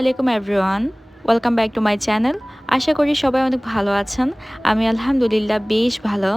আলাইকুম everyone welcome back to my channel আশা করি সবাই অনেক ভালো আছেন। আমি আলহামদুলিল্লাহ বেশ ভালো।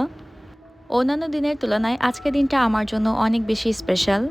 অন্যান্য দিনের তুলনায় আজকে দিনটা আমার জন্য অনেক বেশি স্পেশাল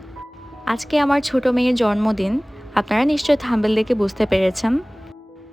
আজকে আমার ছোট মেয়ের জন্মদিন। আপনারা নিশ্চয়ই থাম্বেল দেখে বুঝতে পেরেছেন।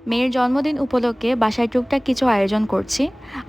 মেয়ের জন্মদিন উপলক্ষে বাসায় টুকটাক কিছু আয়োজন করছি।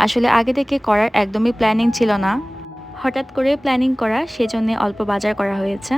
আসলে আগে থেকে করার একদমই প্ল্যানিং ছিল না। হঠাৎ করে প্ল্যানিং করা, সেজন্য অল্প বাজার করা হয়েছে।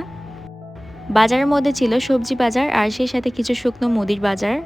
বাজারের মধ্যে ছিল সবজি বাজার আর সেই সাথে কিছু শুকনো মুদির বাজার।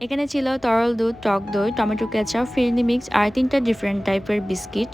এখানে ছিল তরল দুধ, টক দই, টমেটো কেচাপ, ফিরনি মিক্স আর তিনটা ডিফারেন্ট টাইপের বিস্কিট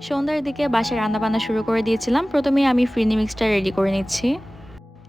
সন্ধ্যার দিকে বাসায় রান্নাবান্না শুরু করে দিয়েছিলাম। প্রথমে আমি ফিরনি মিক্সটা রেডি করে নিচ্ছি।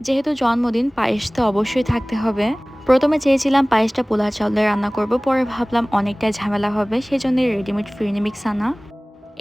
যেহেতু জন্মদিন, পায়েস তো অবশ্যই থাকতে হবে। প্রথমে চেয়েছিলাম পায়েসটা পোলা দিয়ে রান্না করব, পরে ভাবলাম অনেকটাই ঝামেলা হবে সেই জন্য রেডিমেড ফিরনি মিক্স আনা।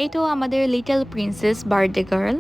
এই তো আমাদের লিটল প্রিন্সেস বার্থডে গার্ল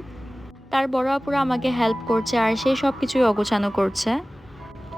তার বড় আপুরা আমাকে হেল্প করছে আর সেই সব কিছুই অগোছানো করছে।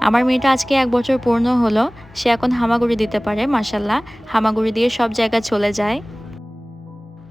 আমার মেয়েটা আজকে এক বছর পূর্ণ হলো, সে এখন হামাগুড়ি দিতে পারে মাসাল্লাহ হামাগুড়ি দিয়ে সব জায়গায় চলে যায়।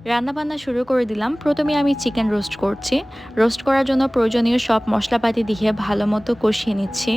রান্নাবান্না শুরু করে দিলাম। প্রথমে আমি চিকেন রোস্ট করছি। রোস্ট করার জন্য প্রয়োজনীয় সব মশলাপাতি দিয়ে ভালো মতো কষিয়ে নিচ্ছি।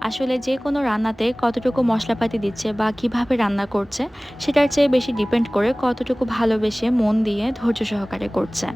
আসলে যে কোনো রান্নাতে কতটুকু মশলাপাতি দিচ্ছে বা কীভাবে রান্না করছে, সেটার চেয়ে বেশি ডিপেন্ড করে কতটুকু ভালোবেসে মন দিয়ে ধৈর্য সহকারে করছে।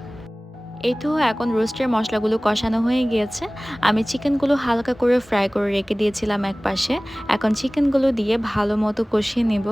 এই তো এখন রোস্টের মশলাগুলো কষানো হয়ে গিয়েছে। আমি চিকেনগুলো হালকা করে ফ্রাই করে রেখে দিয়েছিলাম এক পাশে এখন চিকেনগুলো দিয়ে ভালো মতো কষিয়ে নেব।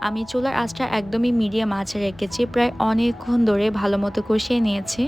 আমি চুলার আঁচটা একদমই মিডিয়াম আঁচে রেখেছি, প্রায় অনেকক্ষণ ধরে ভালো মতো কষিয়ে নিয়েছি।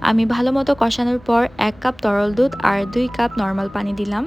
আমি ভালো মতো কষানোর পর এক কাপ তরল দুধ আর দুই কাপ নর্মাল পানি দিলাম।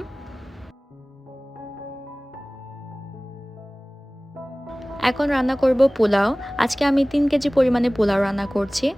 এখন রান্না করব পোলাও। আজকে আমি তিন কেজি পরিমাণে পোলাও রান্না করছি।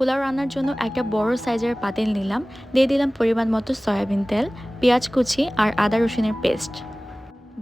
পোলাও রান্নার জন্য একটা বড় সাইজের পাতিল নিলাম। দিয়ে দিলাম পরিমাণ মতো সয়াবিন তেল, পেঁয়াজ কুচি আর আদা রসুনের পেস্ট।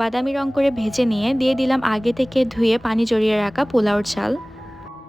বাদামি রং করে ভেজে নিয়ে দিয়ে দিলাম আগে থেকে ধুয়ে পানি জড়িয়ে রাখা পোলাওর চাল।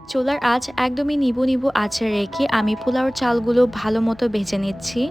চুলার আঁচ একদমই নিবু নিবু আঁচে রেখে আমি পোলাওর চালগুলো ভালো মতো ভেজে নিচ্ছি।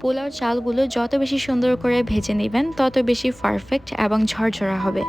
পোলাওর চালগুলো যত বেশি সুন্দর করে ভেজে নেবেন, তত বেশি পারফেক্ট এবং ঝরঝরা হবে।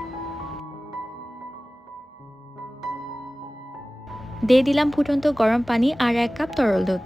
দিয়ে দিলাম ফুটন্ত গরম পানি আর এক কাপ তরল দুধ।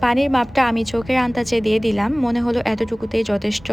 পানির মাপটা আমি চোখের আন্দাজে দিয়ে দিলাম, মনে হলো এতটুকুতেই যথেষ্ট।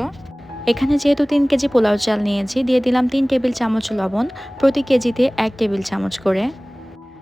এখানে যেহেতু তিন কেজি পোলাও চাল নিয়েছি, দিয়ে দিলাম তিন টেবিল চামচ লবণ, প্রতি কেজিতে এক টেবিল চামচ করে।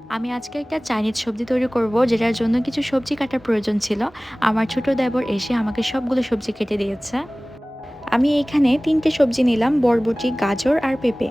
আমি আজকে একটা চাইনিজ সবজি তৈরি করব, যেটার জন্য কিছু সবজি কাটার প্রয়োজন ছিল। আমার ছোট দেবর এসে আমাকে সবগুলো সবজি কেটে দিয়েছে। আমি এখানে তিনটে সবজি নিলাম, বরবটি, গাজর আর পেঁপে।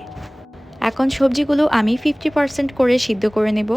এখন সবজিগুলো আমি ফিফটি পার্সেন্ট করে সিদ্ধ করে নেব।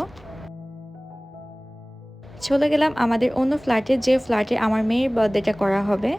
চলে গেলাম আমাদের অন্য ফ্ল্যাটে, যে ফ্ল্যাটে আমার মেয়ের বার্থডেটা করা হবে।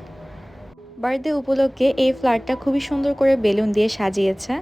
বার্থডে উপলক্ষে এই ফ্ল্যাটটা খুবই সুন্দর করে বেলুন দিয়ে সাজিয়েছে।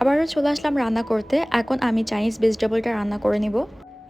আবারও চলে আসলাম রান্না করতে। এখন আমি চাইনিজ ভেজিটেবলটা রান্না করে নিব।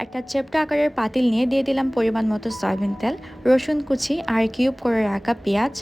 একটা চেপটা আকারের পাতিল নিয়ে দিয়ে দিলাম পরিমাণ মতো সয়াবিন তেল, রসুন কুচি আর কিউব করে রাখা পেঁয়াজ।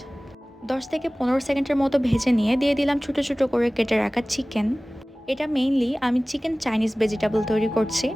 দশ থেকে পনেরো সেকেন্ডের মতো ভেজে নিয়ে দিয়ে দিলাম ছোটো ছোটো করে কেটে রাখা চিকেন। এটা মেইনলি আমি চিকেন চাইনিজ ভেজিটেবল তৈরি করছি।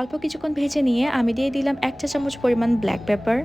অল্প কিছুক্ষণ ভেজে নিয়ে আমি দিয়ে দিলাম এক চা চামচ পরিমাণ ব্ল্যাক পেপার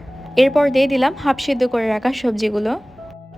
এরপর দিয়ে দিলাম হাফ সিদ্ধ করে রাখা সবজিগুলো।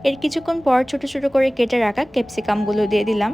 এর কিছুক্ষণ পর ছোট ছোট করে কেটে রাখা ক্যাপসিকামগুলো দিয়ে দিলাম।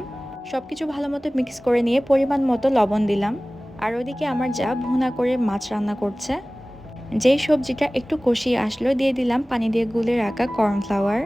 সব কিছু ভালো মতো মিক্স করে নিয়ে পরিমাণ মতো লবণ দিলাম। আর ওদিকে আমার যা ভুনা করে মাছ রান্না করছে, যেই সবজিটা একটু কষিয়ে আসলো দিয়ে দিলাম পানি দিয়ে গুলে রাখা কর্নফ্লাওয়ার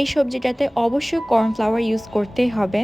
এই সবজিটাতে অবশ্যই কর্নফ্লাওয়ার ইউজ করতেই হবে।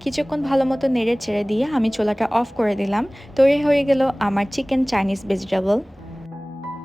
কিছুক্ষণ ভালো মতো নেড়ে ছেড়ে দিয়ে আমি চোলাটা অফ করে দিলাম। তৈরি হয়ে গেল আমার চিকেন চাইনিজ ভেজিটেবল।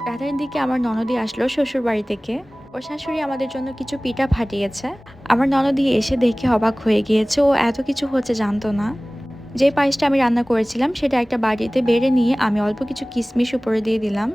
রাতের দিকে আমার ননদি আসলো শ্বশুর বাড়ি থেকে। ও শাশুড়ি আমাদের জন্য কিছু পিঠা ফাটিয়েছে। আমার ননদি এসে দেখে অবাক হয়ে গিয়েছে, ও এত কিছু হচ্ছে জানতো না। যে পায়েসটা আমি রান্না করেছিলাম, সেটা একটা বাড়িতে বেড়ে নিয়ে আমি অল্প কিছু কিশমিশ উপরে দিয়ে দিলাম।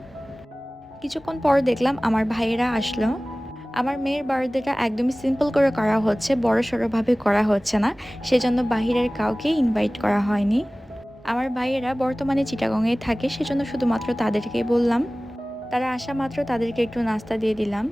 কিছুক্ষণ পর দেখলাম আমার ভাইয়েরা আসলো। আমার মেয়ের বার্থডেটা একদমই সিম্পল করে করা হচ্ছে, বড় সড়োভাবে করা হচ্ছে না। সেজন্য বাহিরের কাউকে ইনভাইট করা হয়নি। আমার ভাইয়েরা বর্তমানে চিটাগংয়ে থাকে, সেজন্য শুধুমাত্র তাদেরকেই বললাম। তারা আসা মাত্র তাদেরকে একটু নাস্তা দিয়ে দিলাম।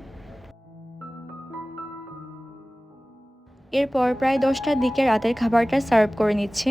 এরপর প্রায় দশটার দিকে রাতের খাবারটা সার্ভ করে নিচ্ছি।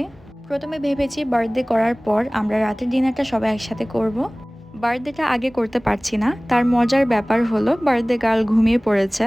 প্রথমে ভেবেছি বার্থডে করার পর আমরা রাতের ডিনারটা সবাই একসাথে করব। বার্থডেটা আগে করতে পারছি না। তার মজার ব্যাপার হলো, বার্থডে গার্ল ঘুমিয়ে পড়েছে।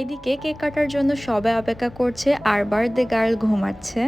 এদিকে কেক কাটার জন্য সবাই অপেক্ষা করছে, আর বার্থডে গার্ল ঘুমাচ্ছে।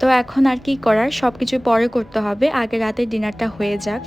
তো এখন আর কি করার সব কিছু পরে করতে হবে। আগে রাতে ডিনারটা হয়ে যাক।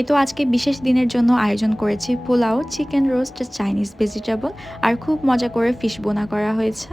এ তো আজকে বিশেষ দিনের জন্য আয়োজন করেছি, pulao, chicken roast, Chinese vegetable, আর খুব মজা করে ফিশ বোনা করা হয়েছে।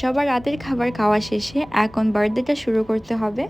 সবার রাতের খাবার খাওয়া শেষে এখন বার্থডেটা শুরু করতে হবে।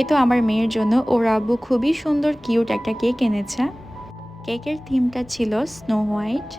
এ তো আমার মেয়ের জন্য ওর আব্বু খুবই সুন্দর, কিউট একটা কেক এনেছে। কেকের থিমটা ছিল স্নো হোয়াইট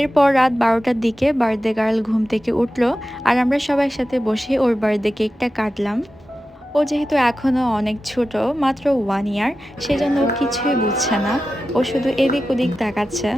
এরপর রাত বারোটার দিকে বার্থডে গার্ল ঘুম থেকে উঠল আর আমরা সবাই সাথে বসে ওর বার্থডে কেকটা কাটলাম। ও যেহেতু এখনও অনেক ছোট, মাত্র ওয়ান ইয়ার সেজন্য ও কিছুই বুঝছে না। ও শুধু এদিক ওদিক তাকাচ্ছে।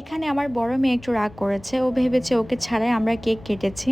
এখানে আমার বড় মেয়ে একটু রাগ করেছে। ও ভেবেছে ওকে ছাড়াই আমরা কেক কেটেছি।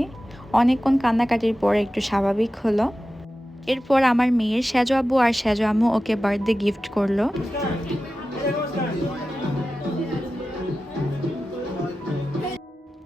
অনেকক্ষণ কান্নাকাটির পর একটু স্বাভাবিক হলো। এরপর আমার মেয়ের সেজো আব্বু আর সেজো আম্মু ওকে বার্থডে গিফট করল।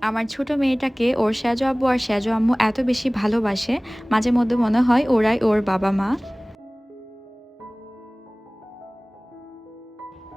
আমার ছোট মেয়েটাকে ওর সেজো আব্বু আর সেজো আম্মু এত বেশি ভালোবাসে, মাঝে মধ্যে মনে হয় ওরাই ওর বাবা মা।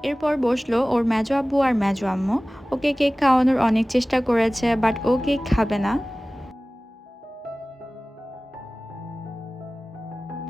এরপর বসল ওর মেজো আব্বু আর মেজো আম্মু। ওকে কেক খাওয়ানোর অনেক চেষ্টা করেছে, বাট ও কেক খাবে না।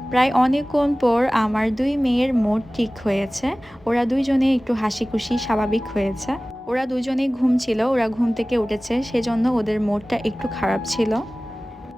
প্রায় অনেকক্ষণ পর আমার দুই মেয়ের মোড ঠিক হয়েছে। ওরা দুইজনে একটু হাসি খুশি স্বাভাবিক হয়েছে। ওরা দুজনেই ঘুম ছিল, ওরা ঘুম থেকে উঠেছে, সেজন্য ওদের মোডটা একটু খারাপ ছিল।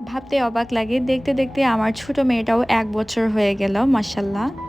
ভাবতে অবাক লাগে, দেখতে দেখতে আমার ছোট মেয়েটাও এক বছর হয়ে গেল মাসাল্লাহ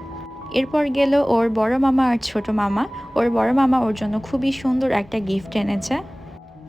এরপর গেল ওর বড় মামা আর ছোট মামা। ওর বড় মামা ওর জন্য খুবই সুন্দর একটা গিফট এনেছে।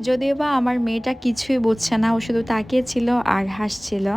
যদিও বা আমার মেয়েটা কিছুই বুঝছে না, ও শুধু তাকিয়েছিল আর হাসছিল।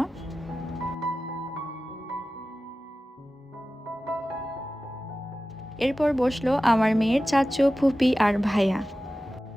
এরপর বসল আমার মেয়ের চাচু, ফুপি আর ভাইয়া।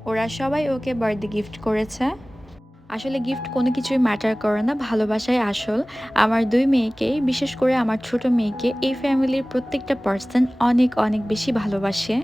ওরা সবাই ওকে বার্থডে গিফট করেছে। আসলে গিফট কোনো কিছুই ম্যাটার করে না ভালোবাসায় আসল। আমার দুই মেয়েকেই বিশেষ করে আমার ছোট মেয়েকে, এই ফ্যামিলির প্রত্যেকটা পার্সন অনেক অনেক বেশি ভালোবাসে।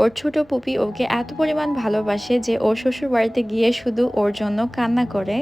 ওর ছোট পুপি ওকে এত পরিমাণ ভালোবাসে যে ওর শ্বশুর বাড়িতে গিয়ে শুধু ওর জন্য কান্না করে।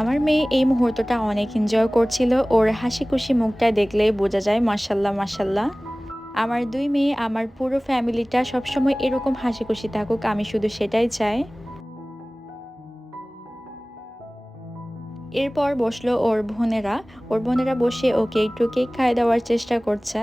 আমার মেয়ে এই মুহূর্তটা অনেক এনজয় করছিল। ওর হাসি খুশি মুখটা দেখলেই বোঝা যায় মাসাল্লাহ মাসাল্লাহ আমার দুই মেয়ে, আমার পুরো ফ্যামিলিটা সবসময় এরকম হাসি খুশি থাকুক, আমি শুধু সেটাই চাই। এরপর বসল ওর বোনেরা। ওর বোনেরা বসে ওকে একটু কেক খাইয়ে দেওয়ার চেষ্টা করছে।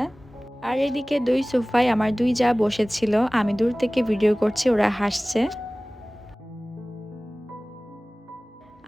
আর এদিকে দুই সোফায় আমার দুই যা বসেছিল, আমি দূর থেকে ভিডিও করছি, ওরা হাসছে।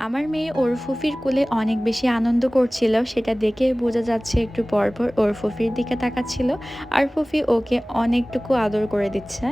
আমার মেয়ে ওর ফুফির কোলে অনেক বেশি আনন্দ করছিল, সেটা দেখে বোঝা যাচ্ছে একটু পরপর ওর ফুফির দিকে তাকাচ্ছিল, আর ফুফি ওকে অনেকটুকু আদর করে দিচ্ছে।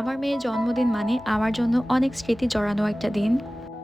আমার মেয়ের জন্মদিন মানে আমার জন্য অনেক স্মৃতি জড়ানো একটা দিন।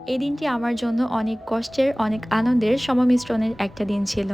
এই দিনটি আমার জন্য অনেক কষ্টের, অনেক আনন্দের সমমিশ্রণের একটা দিন ছিল।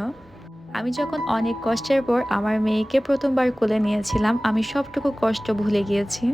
আমি যখন অনেক কষ্টের পর আমার মেয়েকে প্রথমবার কোলে নিয়েছিলাম, আমি সবটুকু কষ্ট ভুলে গিয়েছি।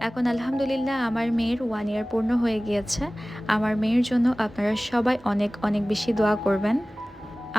এখন আলহামদুলিল্লাহ আমার মেয়ের ওয়ান ইয়ার পূর্ণ হয়ে গিয়েছে। আমার মেয়ের জন্য আপনারা সবাই অনেক অনেক বেশি দোয়া করবেন।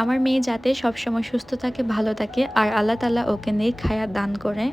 আমার মেয়ে যাতে সবসময় সুস্থ থাকে, ভালো থাকে, আর আল্লাহ তালা ওকে নেক খায়া দান করে।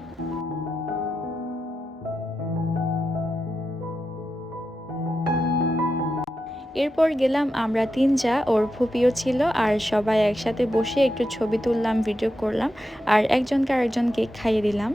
এরপর গেলাম, আমরা তিন যা, ওর ফুপিও ছিল, আর সবাই একসাথে বসে একটু ছবি তুললাম ভিডিও করলাম, আর একজনকে আরেকজনকে খাইয়ে দিলাম।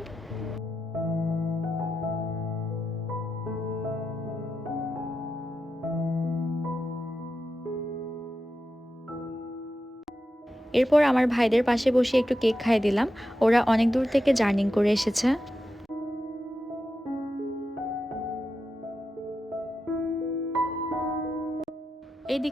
এরপর আমার ভাইদের পাশে বসে একটু কেক খাইয়ে দিলাম, ওরা অনেক দূর থেকে জার্নিং করে এসেছে।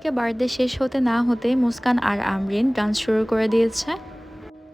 এইদিকে বার্থডে শেষ হতে না হতে মুস্কান আর আমরিন ডান্স শুরু করে দিয়েছে।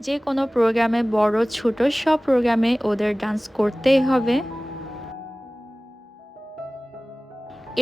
যে কোনো প্রোগ্রামে বড়, ছোট সব প্রোগ্রামে ওদের ডান্স করতেই হবে।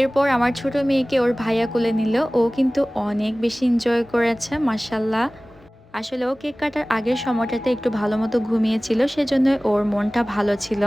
এরপর আমার ছোট মেয়েকে ওর ভাইয়া কোলে নিল। ও কিন্তু অনেক বেশি এনজয় করেছে মাসাল্লাহ আসলে ও কেক কাটার আগের সময়টাতে একটু ভালো মতো ঘুমিয়েছিল সেজন্য ওর মনটা ভালো ছিল।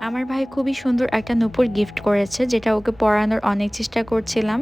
আমার ভাই খুবই সুন্দর একটা নূপুর গিফট করেছে, যেটা ওকে পরানোর অনেক চেষ্টা করছিলাম।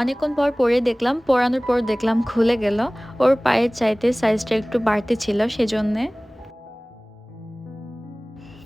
অনেকক্ষণ পর পরে দেখলাম, পরানোর পর দেখলাম খুলে গেল। ওর পায়ের চাইতে সাইজটা একটু বাড়তে ছিল সেজন্যে।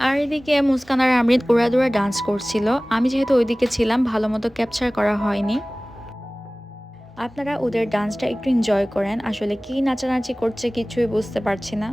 আর এদিকে মুস্কান আর আমৃত উড়াদুরা ডান্স করছিল। আমি যেহেতু ওইদিকে ছিলাম, ভালো মতো ক্যাপচার করা হয়নি। আপনারা ওদের ডান্সটা একটু এনজয় করেন। আসলে কি নাচানাচি করছে কিছুই বুঝতে পারছি না।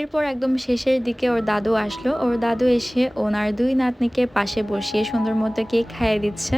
এরপর একদম শেষের দিকে ওর দাদু আসলো। ওর দাদু এসে ওনার দুই নাতনিকে পাশে বসিয়ে সুন্দর মতো কেক খাইয়ে দিচ্ছে।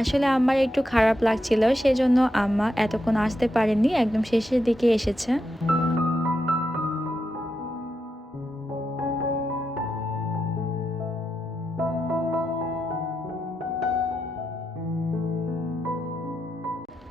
আসলে আমার একটু খারাপ লাগছিল, সেজন্য আম্মা এতক্ষণ আসতে পারেননি, একদম শেষের দিকে এসেছে।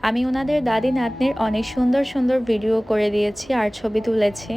আমি ওনাদের দাদি নাতনির অনেক সুন্দর সুন্দর ভিডিও করে দিয়েছি আর ছবি তুলেছি।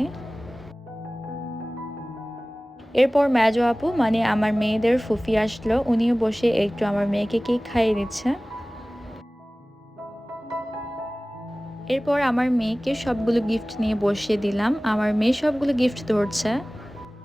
এরপর মেজো আপু মানে আমার মেয়েদের ফুফি আসলো, উনিও বসে একটু আমার মেয়েকে কেক খাইয়ে দিচ্ছে। এরপর আমার মেয়েকে সবগুলো গিফট নিয়ে বসিয়ে দিলাম। আমার মেয়ে সবগুলো গিফট ধরছে।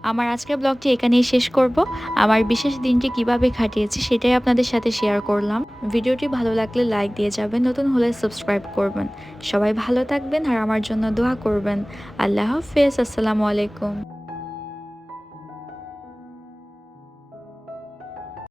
আমার আজকের ব্লগটি এখানেই শেষ করব। আমার বিশেষ দিনটি কীভাবে কাটিয়েছি সেটাই আপনাদের সাথে শেয়ার করলাম। ভিডিওটি ভালো লাগলে লাইক দিয়ে যাবেন, নতুন হলে সাবস্ক্রাইব করবেন। সবাই ভালো থাকবেন আর আমার জন্য দোয়া করবেন। আল্লাহ হাফেজ, আসসালামু আলাইকুম।